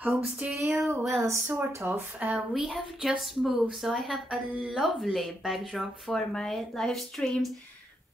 Home studio? Well, sort of. Uh, we have just moved, so I have a lovely backdrop for my live streams.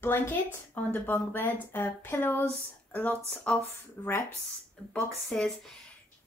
Blanket on the bunk bed, uh, pillows, lots of wraps, boxes.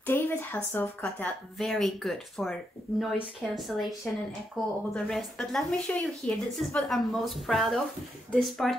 David Hasselhoff cut out very good for noise cancellation and echo, all the rest. But let me show you here. This is what I'm most proud of. This part.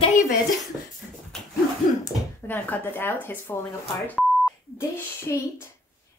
David! We're gonna cut that out. He's falling apart. This sheet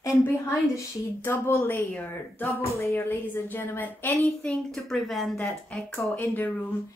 and behind the sheet, double layer, double layer, ladies and gentlemen. Anything to prevent that echo in the room.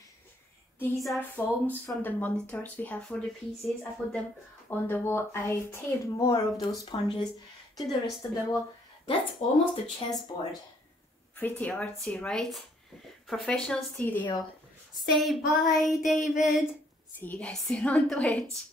These are foams from the monitors we have for the PCs. I put them on the wall. I taped more of those sponges to the rest of the wall. That's almost a chessboard. Pretty artsy, right? Professional studio. Say bye, David. See you guys soon on Twitch.